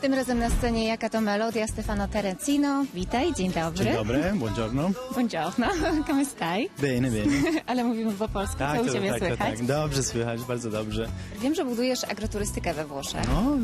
Tym razem na scenie Jaka to Melodia Stefano Terenzino. Witaj, dzień dobry. Dzień dobry, buongiorno. Buongiorno, come stai? Bene, bene. Ale mówimy po polsku, co u to- Ciebie tak, słychać? tak. Dobrze słychać, bardzo dobrze. Wiem, że budujesz agroturystykę we Włoszech. No,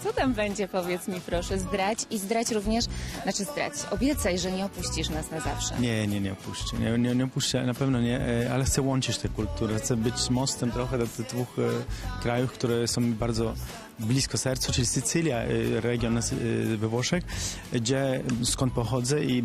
Co tam będzie, powiedz mi proszę, zdrać i zdrać również, znaczy zdrać, obiecaj, że nie opuścisz nas na zawsze. nie, nie, nie opuszczę. Nie, nie, nie opuszczę, na pewno nie, e, ale chcę łączyć te kultury. Chcę być mostem trochę do tych dwóch e, krajów, które są mi bardzo blisko sercu, czyli Sycylia, e, region we Włoszech, gdzie, skąd pochodzę i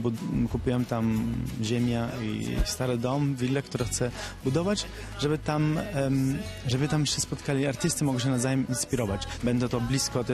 kupiłem tam ziemię i stary dom, willę, które chcę budować, żeby tam, żeby tam się spotkali artysty, mogą się nawzajem inspirować. Będę to blisko, to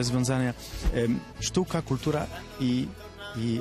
em, sztuka, kultura i, i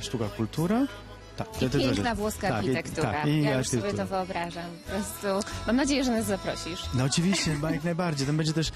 sztuka, kultura. Tak, I piękna to- włoska tak, architektura. Tak, ja już sobie architektura. to wyobrażam. Po prostu mam nadzieję, że nas zaprosisz. No oczywiście, chyba jak najbardziej. Tam będzie też,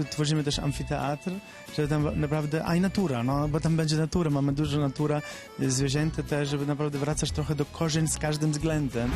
e, tworzymy też amfiteatr, żeby tam naprawdę, a i natura, no bo tam będzie natura, mamy dużo natura, zwierzęta też, żeby naprawdę wracać trochę do korzeń z każdym względem.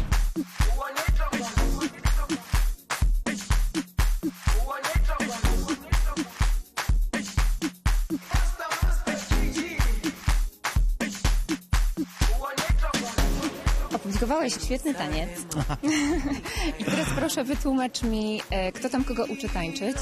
Opublikowałeś świetny taniec. I teraz proszę wytłumacz mi, e, kto tam kogo uczy tańczyć,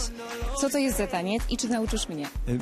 co to jest za taniec i czy nauczysz mnie. E,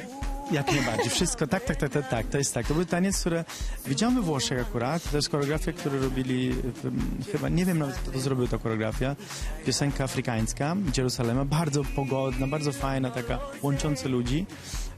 Jak najbardziej, wszystko, tak, tak, tak, tak, tak, to jest tak. To był taniec, który widziałem we Włoszech akurat, to jest choreografia, którą robili, chyba, nie wiem nawet kto to zrobił, ta choreografia, piosenka afrykańska, Jeruzalema, bardzo pogodna, bardzo fajna, taka łącząca ludzi.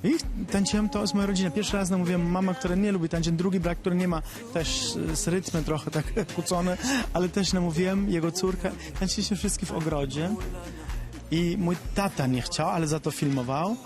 I tańczyłem to z moją rodziną. Pierwszy raz namówiłem mama, która nie lubi tańczyć, drugi brak, który nie ma też z rytmem trochę tak kłócony, ale też namówiłem jego córkę. Tańczyliśmy wszystkie w ogrodzie i mój tata nie chciał, ale za to filmował.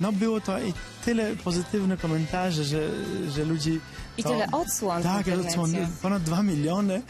No było to i tyle pozytywnych komentarzy, że, że ludzi... I to, tyle odsłon Tak, odsłon, ponad dwa miliony.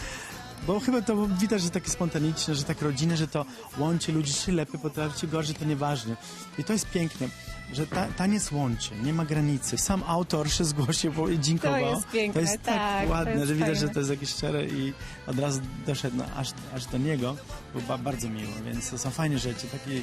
Bo chyba to widać, że takie spontaniczne, że tak rodziny, że to łączy ludzi, czy lepiej potrafi, gorzej, to nieważne. I to jest piękne, że ta, taniec łączy, nie ma granicy. Sam autor się zgłosił bo- dziękował. To jest piękne, To jest tak, tak, ładne, jest że widać, fajne. że to jest jakieś szczere i od razu doszedł no, aż, aż do niego. Było ba- bardzo miło, więc to są fajne rzeczy, takie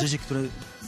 rzeczy, które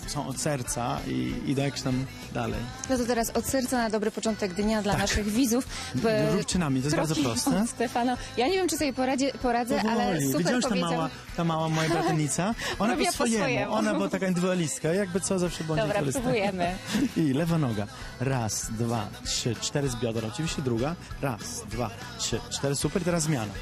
są od serca i idą jakś tam dalej. No to teraz od serca na dobry początek dnia dla naszych widzów. Tak. Róbcie nami, to jest bardzo proste. Stefano, ja nie wiem, czy sobie poradzie, poradzę, ale Powoli. super Widziałeś ta powiedział. mała, ta mała moja bratanica? Ona po swojemu. swojemu. Ona była taka indywidualistka, jakby co zawsze była Dobra, próbujemy. I lewa noga. Raz, dwa, trzy, cztery z biodra. Oczywiście druga. Raz, dwa, trzy, cztery. Super, teraz zmiana.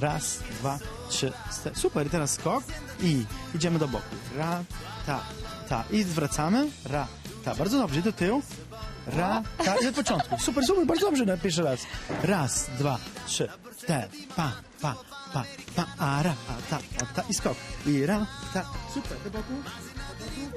Raz, dwa, trzy, cztery. Super, i teraz skok i idziemy do boku. Ra, ta, ta. I zwracamy. Ra, ta. Bardzo dobrze. Do tyłu. Ra, ta. I od początku. Super, super, bardzo dobrze na pierwszy raz. Raz, dwa, trzy, cztery. Pa, pa, pa, pa. A, ra, a, ta, a, ta. I skok. I ra, ta. Super, do boku.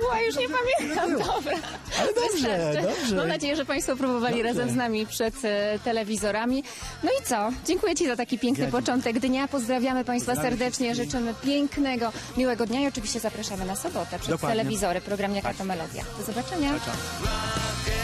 Ła, już nie pamiętam, dobra. Ale dobrze, dobrze. Mam nadzieję, że Państwo próbowali Dobrze. razem z nami przed e, telewizorami. No i co? Dziękuję Ci za taki piękny Ja początek dnia. Pozdrawiamy Państwa Pozdrawiam serdecznie. Życzymy pięknego, miłego dnia i oczywiście zapraszamy na sobotę przed Dokładnie. telewizory. Program Jaka to Melodia. Do zobaczenia. Ciao.